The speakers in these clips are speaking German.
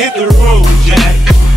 hit the road, Jack.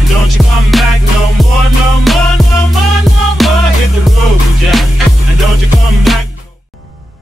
Don't you come back no more, no more, no more, no more. Hit the road, Jack. And don't you come back.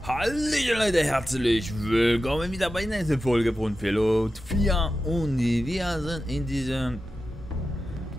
Hallo Leute, herzlich willkommen wieder bei der nächsten Folge von Pilot 4 und wir sind in dieser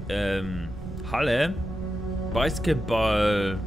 ähm, Halle, Basketball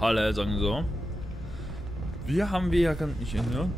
Halle, sagen wir so. Wir haben wir, kann ich erinnern,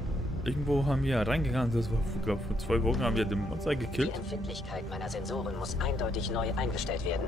irgendwo haben wir reingegangen, das war, ich glaube vor zwei Wochen haben wir den Monster Die gekillt. Empfindlichkeit meiner Sensoren muss eindeutig neu eingestellt werden.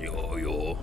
Jo, jo.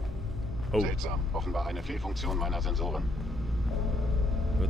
Oh, Seltsam. Offenbar eine Fehlfunktion meiner Sensoren. gut.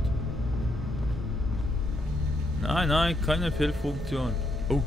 Nein, nein, keine Fehlfunktion. Oh,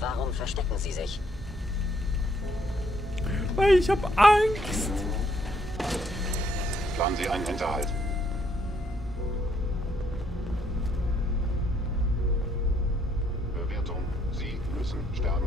Warum verstecken sie sich? weil ich habe Angst. Planen Sie einen Hinterhalt.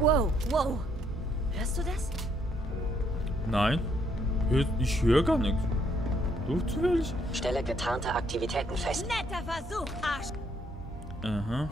Wow, wow. Hörst du das? Nein, ich höre gar nichts. Du zufällig? Stelle getarnte Aktivitäten fest. Netter Versuch, Arsch. Aha.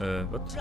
Äh, was?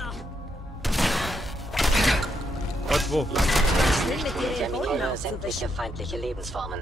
Was, wo? Aufzuwischen. sämtliche feindliche Lebensformen.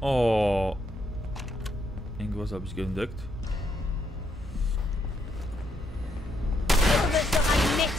Oh. Irgendwas habe ich entdeckt.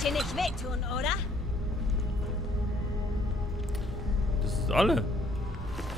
Mädchen nicht wehtun, oder? Das ist alle.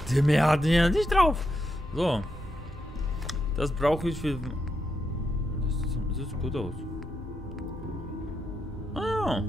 Der mehr hat ja nicht drauf. So. Das brauche ich für... Das sieht- gut aus. Ah.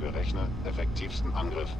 Berechne effektivsten Angriff.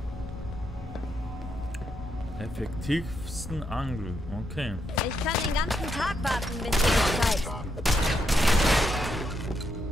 Effektivsten Angel. Okay. Ich kann den ganzen Tag warten, bis du zeigst.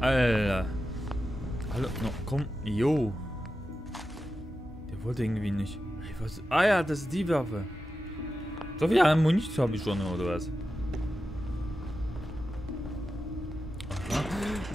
Alter. Hallo, no, komm. Jo. Der wollte irgendwie nicht. Ich weiß, ah ja, das ist die Waffe. So viel Munition habe ich schon, oder was?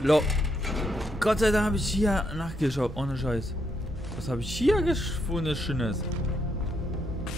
Lo. Gott sei Dank habe ich hier nachgeschaut, ohne Scheiß. Was habe ich hier gefunden, Schönes?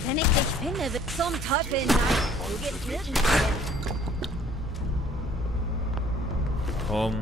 Wenn ich dich finde, wird zum Teufel nein. Du gehst nirgends. Komm.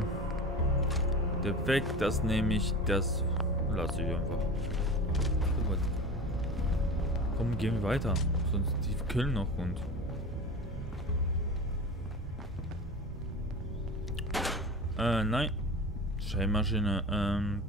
Der weg, das nehme ich, das lasse ich einfach. Was? Komm, gehen wir weiter. Sonst die killen noch und. Äh, nein. Schreibmaschine, ähm.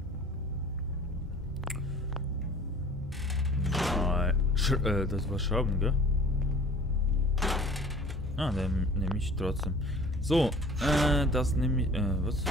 Sch äh, das war Schrauben, gell? Ah, den nehme ich trotzdem. So, äh, das nehme ich, äh, was?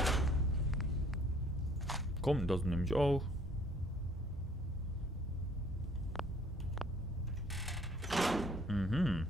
Komm, das nehme ich auch. Mhm.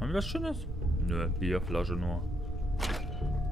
Haben wir was Schönes? Nö, Bierflasche nur.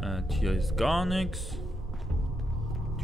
Äh, hier ist gar nichts.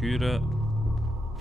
Türe.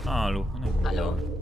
Ah, hallo. Ne, Hallo?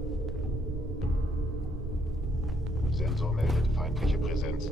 Sensor meldet feindliche Präsenz.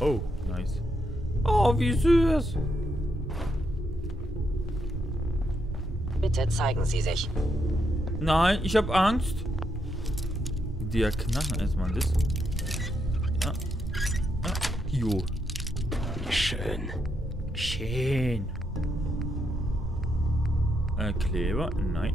Oh, nice. Oh, wie süß. Bitte zeigen Sie sich. Nein, ich hab Angst. Der knacken erstmal das. Ja. ja. Jo. Schön. Schön. Äh, Kleber. Nein.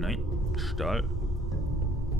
Nein. Stahl.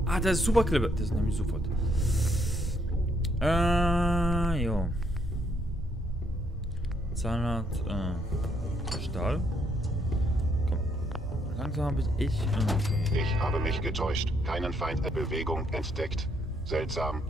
Ah, das ist Superkleber. Das nehme ich sofort. Äh, jo. Zahnrad. Äh, Stahl. Komm. Langsam habe ich. ich äh, Ich habe mich getäuscht. Keinen Feind Bewegung entdeckt. Seltsam.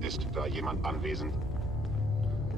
Ist da jemand anwesend?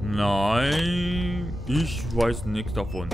Nein, ich weiß nichts davon.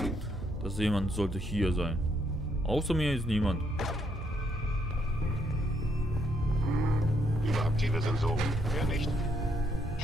Dass jemand sollte hier sein. Außer mir ist niemand.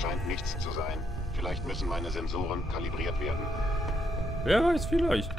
Scheint nichts zu sein. Vielleicht müssen meine Sensoren kalibriert werden. Wer weiß, vielleicht.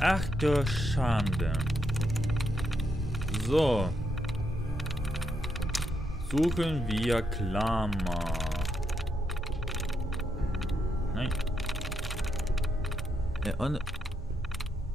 Ach du Schande. So. Suchen wir Klammer. Nein. Ja, ohne,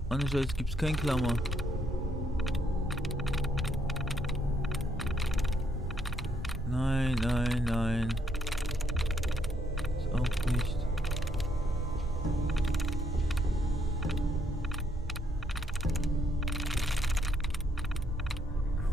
ohne Scheiß gibt's kein Klammer. Nein, nein, nein. Ist auch nicht.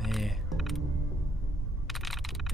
Nee.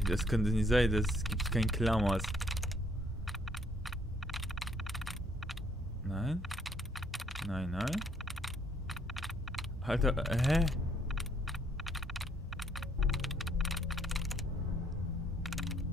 Das könnte nicht sein, das gibt kein Klammers. Nein. Nein, nein. Alter, äh,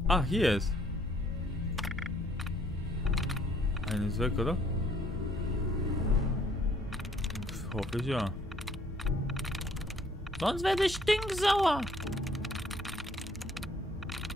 Ah, hier ist. Eine ist weg, oder? Hoffe ich ja. Sonst werde ich stinksauer.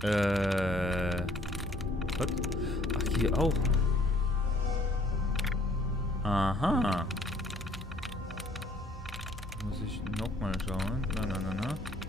Äh. Was? Ach, hier auch. Aha. Muss ich nochmal schauen. Na, na, na, na.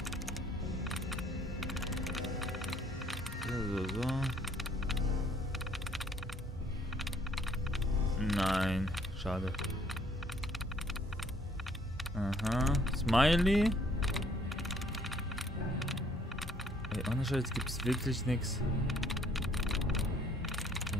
So, so. Nein, schade. Aha, Smiley. Ey, andererseits gibt es wirklich nichts.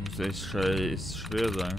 Muss echt scheiß schwer sein.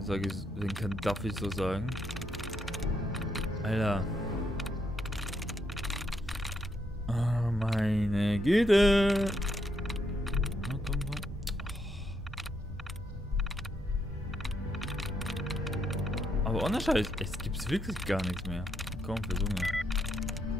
Sag ich, den kann, darf ich so sagen. Alter. Oh. Aber ohne Scheiß, es gibt wirklich gar nichts mehr. Komm, versuchen wir.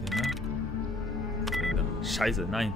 Da. Den da. Scheiße, nein.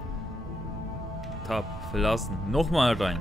Tab, verlassen. Nochmal rein.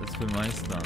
Das für Meister.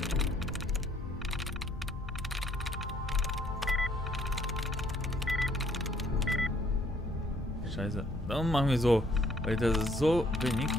Scheiße. Dann machen wir so. Weil das ist so wenig.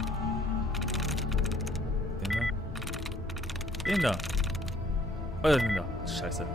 Den da. Den da. Oder den da. Scheiße.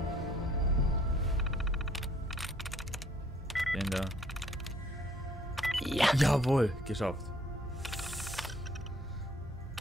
Den da. Ja. Jawohl, geschafft.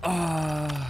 Ah.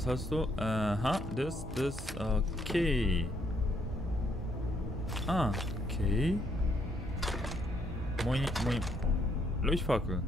Was hast du? Aha, das, das, okay. Ah, okay. Moin, moin. Leuchtfackel.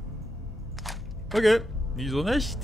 Okay, wieso nicht?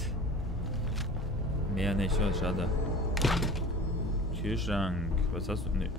Mehr nicht, oh, schade. Kühlschrank. Was hast du? Nee.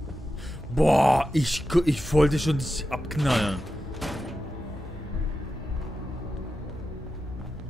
Boah, ich, ich wollte schon abknallen.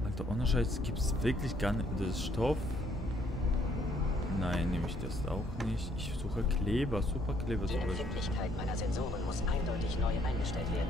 Alter, ohne Scheiß gibt's wirklich gar nicht. Das ist Stoff. Nein, nehme ich das auch nicht. Ich suche Kleber, super Kleber, Die. Empfindlichkeit meiner Sensoren muss eindeutig neu eingestellt werden.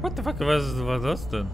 What the fuck, was war das denn?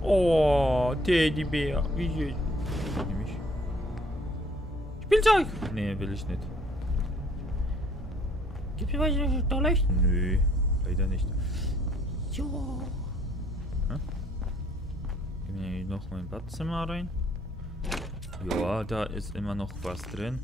Oh, Teddybär. Wie süß. Nehm ich. Spielzeug! Nee, will ich nicht. Gib mir was da leicht? Nö, leider nicht. Jo. Gehen wir noch mal in Badzimmer rein. Ja, da ist immer noch was drin.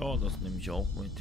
Ja, das nehme ich auch mit.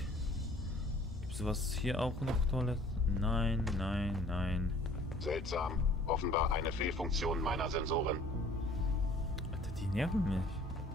Gibt's was hier auch noch Tolles? Nein, nein, nein. Seltsam. Offenbar eine Fehlfunktion meiner Sensoren. Alter, die nerven mich.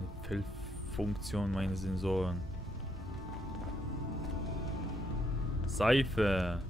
Die Fehlfunktion meiner Sensoren. Seife.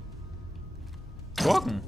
Korken.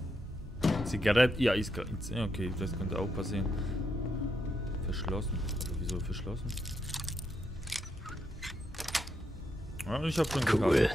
Zigarette. Ja, ist okay, das könnte auch passieren. Verschlossen. Aber wieso verschlossen? Ja, ich hab schon cool.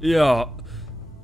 Ja.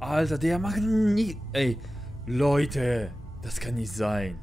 Alter, der macht nie. Ey, Leute, das kann nicht sein.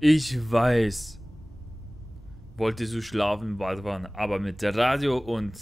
Ich weiß. Wolltest du schlafen, Badwan, aber mit der Radio und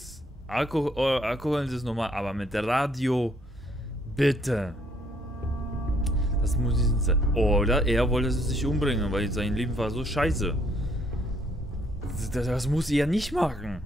Alkohol, oh, Alkohol ist normal, aber mit der Radio, bitte. Das muss nicht sein. Oder er wollte sich umbringen, weil sein Leben war so scheiße. Das, das muss er nicht machen.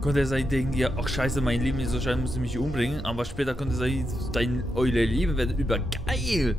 Konnte sein, denken ja, ach scheiße, mein Leben ist so scheiße, muss ich mich umbringen. Aber später konnte sein, dein eure Leben wird übergeil.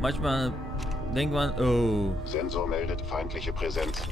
Manchmal denkt man, oh, Sensor meldet feindliche Präsenz.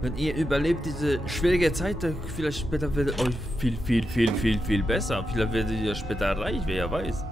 wenn ihr überlebt diese schwierige Zeit, dann vielleicht später wird euch viel, viel, viel, viel, viel besser. Vielleicht werdet ihr später reich, wer weiß.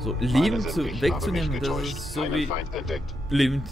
So, Leben zu, ich, wegzunehmen, das ist so wie Feind entdeckt. Leben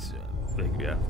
wegwerfen.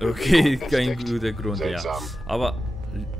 Okay, kein guter Grund, ja. Seltsam. Aber,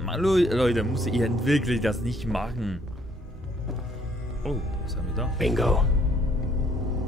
mal, Leute, muss ihr wirklich das nicht machen. Oh, was haben wir da? Bingo.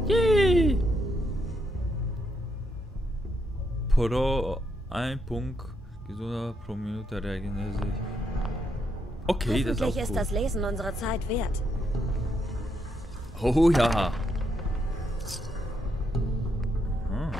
Yay! Pro ein Punkt gesunder pro Minute reagieren sich. Okay, das ist auch Hoffentlich ist das Lesen unserer Zeit wert. Oh ja. Hm.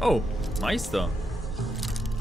Oh, Meister.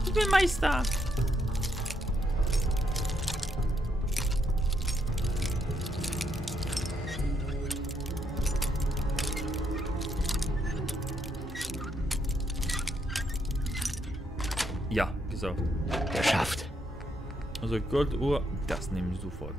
Ich bin Meister. Gesagt. Geschafft. Also Golduhr, das nehme ich sofort.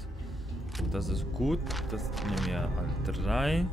Das ist gut. Das nehmen wir als drei.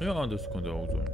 Ja, das könnte auch sein.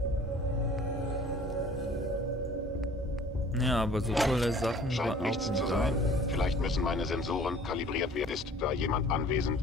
Ja, aber so tolle Sachen Scheint waren auch nichts nicht zu da. sein. Vielleicht müssen meine Sensoren kalibriert werden. Ist da jemand anwesend?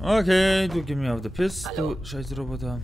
Okay, du gib mir auf der Piss, Hallo? du scheiß Roboter.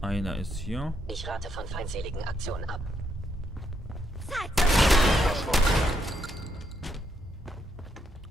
Einer ist hier. Ich rate von feindseligen Aktionen ab.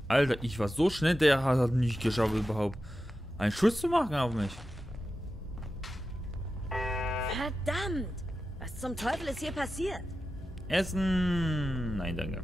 Alter, ich war so schnell, der hat hat nicht geschafft überhaupt einen Schuss zu machen auf mich. Verdammt! Was zum Teufel ist hier passiert? Essen. Nein, danke.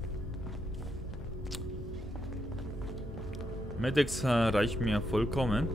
Medex äh, reicht mir vollkommen.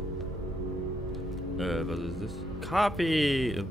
Äh, was ist das? Kaffee.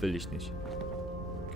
Will ich nicht.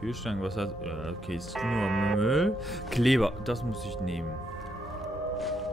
Kühlschrank, was hat. Äh, okay, ist nur Müll. Kleber, das muss ich nehmen.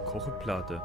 Kocheplatte.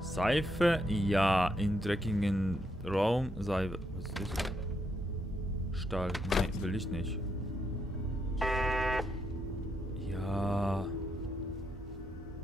Seife, ja, in dreckigen Raum. Seife. Was ist das? Stahl. Nein, will ich nicht. Ja.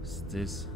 Was ist das?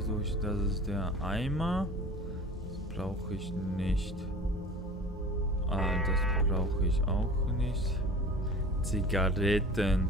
Alles durch. Das ist der Eimer. Das brauche ich nicht. Ah, das brauche ich auch nicht. Zigaretten.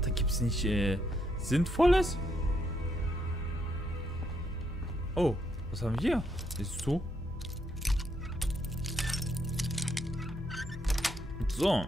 Da gibt es nicht äh, Sinnvolles? Oh, was haben wir hier? Ist so. So.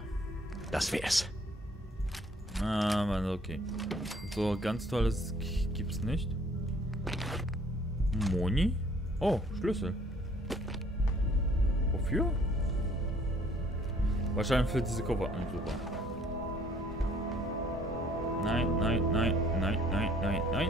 Das wär's. Ah, Mann, okay. So, ganz tolles gibt's nicht. Moni? Oh, Schlüssel. Wofür? Wahrscheinlich für diese Koffer. Nein, nein, nein, nein, nein, nein, nein.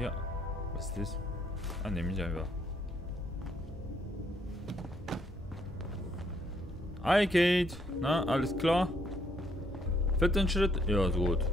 Ja. Was ist das? Ah, nehme ich einfach. Hi Kate. Na, alles klar? Vierten Schritt? Ja, so gut.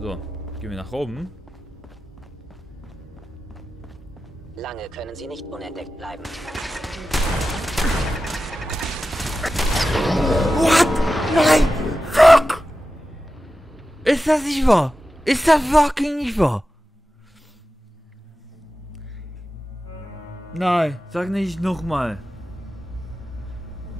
So, gehen wir nach oben. Lange können sie nicht unentdeckt bleiben. Nein! Fuck! Ist das nicht wahr? Ist das fucking nicht wahr? Nein, sag nicht nochmal.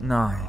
Nein.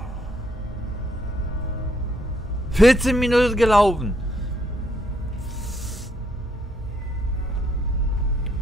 14 Minuten gelaufen.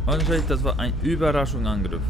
Wahrscheinlich, das war ein Überraschungsangriff.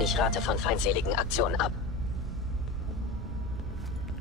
Ich rate von feindseligen Aktionen ab.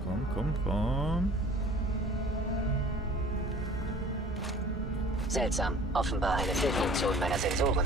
Komm, komm, komm. Seltsam. Offenbar eine Fehlfunktion meiner Sensoren.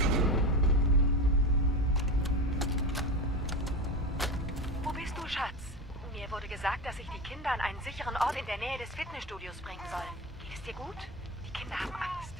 Wo bist du, Schatz? Mir wurde gesagt, dass ich die Kinder an einen sicheren Ort in der Nähe des Fitnessstudios bringen soll. Geht es dir gut? Die Kinder haben Angst.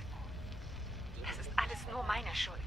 Das ist alles nur meine Schuld.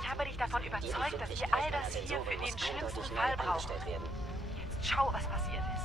Ich habe dich davon überzeugt, dass wir all das hier für den schlimmsten Fall brauchen. Jetzt schau, was passiert ist.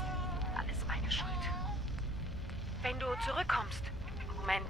Alles meine Schuld. Wenn du zurückkommst. Moment,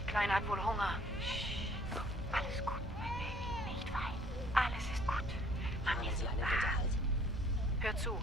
die Kleine hat wohl Hunger. Shh. Alles gut, mein Baby. Nicht weinen. Alles ist gut. Sie einen Ah. Hör zu,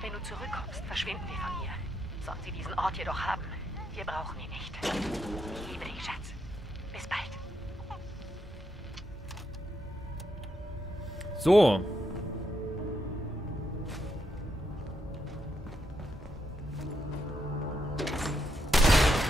wenn du zurückkommst, verschwinden wir von hier. Sollen sie diesen Ort jedoch haben. Wir brauchen ihn nicht. Ich liebe dich, Schatz. Bis bald. So.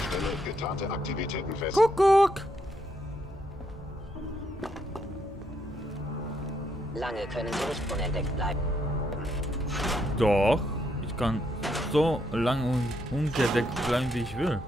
Stelle getarnte Aktivitäten fest. Kuckuck. Lange können Sie nicht unentdeckt bleiben. Doch. Ich kann so lange un ungedeckt bleiben, wie ich will.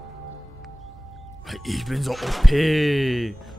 Ich bin so OP.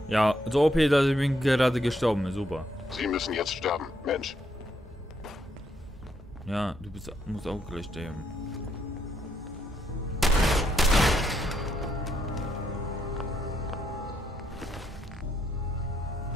Ja, so OP, dass ich bin gerade gestorben. Super. Sie müssen jetzt sterben, Mensch. Ja, du bist, musst auch gleich sterben.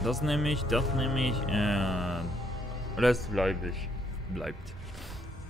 Das nehme ich, das nehme ich, äh, Rest bleibe ich. Bleibt.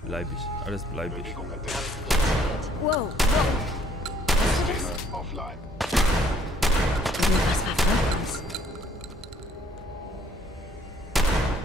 Bleib ich. Alles bleibe ich. Wow, wow. Systeme offline. Was war vor uns?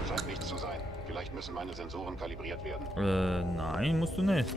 Scheint nichts zu sein. Vielleicht müssen meine Sensoren kalibriert werden. Äh, nein, musst du nicht.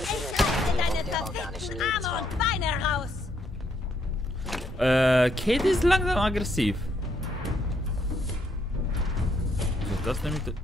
Ich reiße deine verfickten Arme und Beine raus. Äh, Kate ist langsam aggressiv. So, das nehme ich.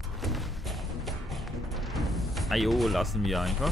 Ajo, lassen wir einfach.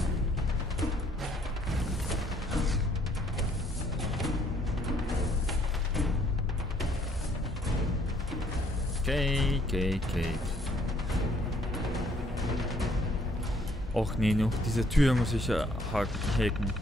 Okay, okay, okay. Och nee, noch diese Tür muss ich haken.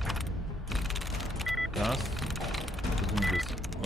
Das.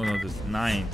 Oh no, das. Nein.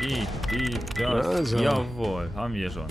Die, die, das. Also. Jawohl, haben wir schon.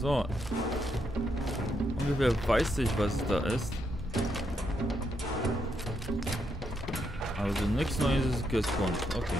So. Ungefähr weiß ich, was da ist. Also nichts Neues ist gespawnt. Okay.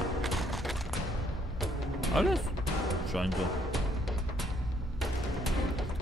Alles? Scheint so.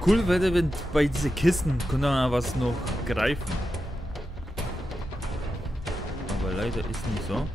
Cool wäre, wenn bei diese Kisten könnte man was noch greifen. Aber leider ist nicht so.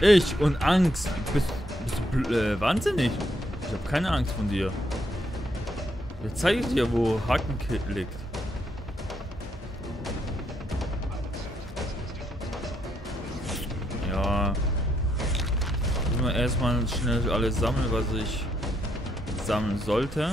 Ich und Angst. Bist, bist du äh, wahnsinnig? Ich habe keine Angst von dir. Jetzt zeige ich dir, wo Haken liegt. Erstmal schnell alles sammeln, was ich sammeln sollte.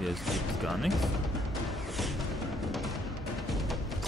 Hier ist gibt's gar nichts.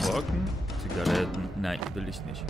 Korken, Zigaretten. Nein, will ich nicht.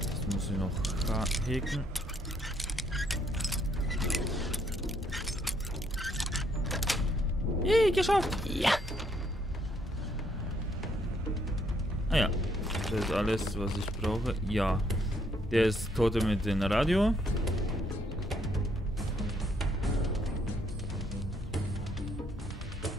Das muss ich noch häken. Yay, geschafft! Ja. Ah ja, das ist alles, was ich brauche. Ja, der ist tote mit dem Radio.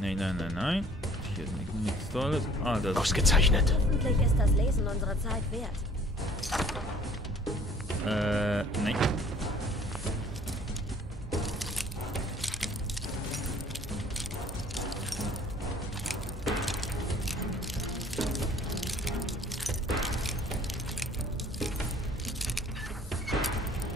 Nein, nein, nein, nein. Hier ist nichts- nichts Tolles. Ah, das. Ausgezeichnet. Hoffentlich ist das Lesen unserer Zeit wert. Äh,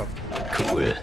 geschafft. Cool.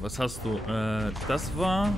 Was hast du? Äh, das war.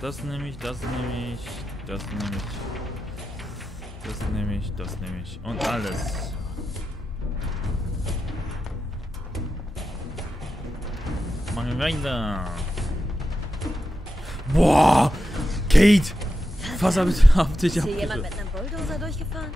Das nehme ich, das nehme ich, das nehme ich. Das nehme ich, das nehme ich. Und alles. Machen wir weiter. Boah! Kate! Was hab ich auf dich Ist hier jemand mit einem Bulldozer durchgefahren?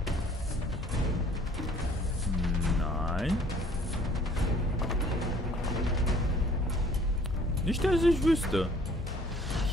Nicht, dass ich wüsste.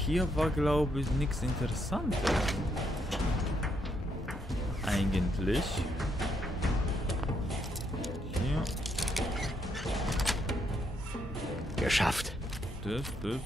Hier war, glaube ich, nichts Interessantes. Eigentlich. Hier, Geschafft. das, das.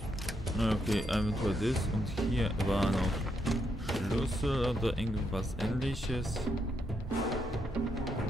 Na, Okay, eventuell das. Und hier war noch Schlüssel oder irgendwas ähnliches.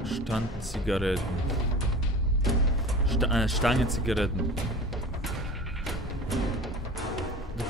Standzigaretten. Sta äh, Stangenzigaretten.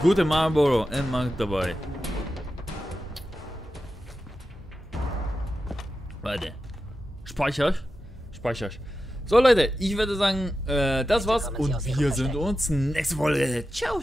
Gute Marlboro, immer dabei. Warte. Speicher. Speicher. So Leute, ich würde sagen, äh, das war's und wir sind Versteck. uns nächste Folge. Ciao,